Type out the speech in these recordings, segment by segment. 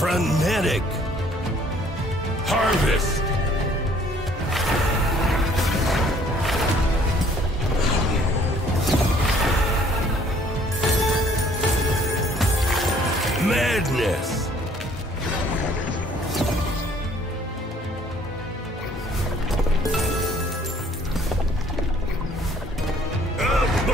Frenetic. Harvest. Madness.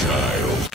child.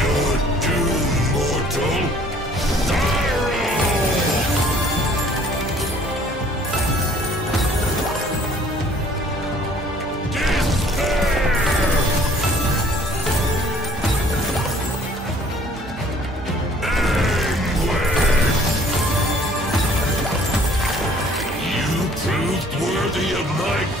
of night.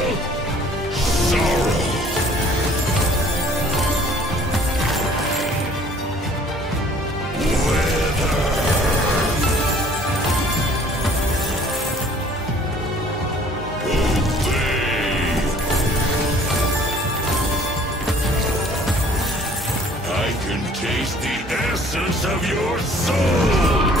Taste the essence of your soul!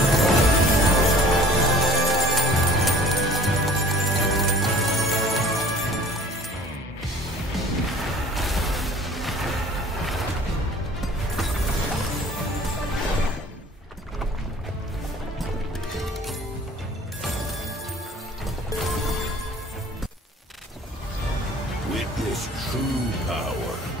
Witness true power.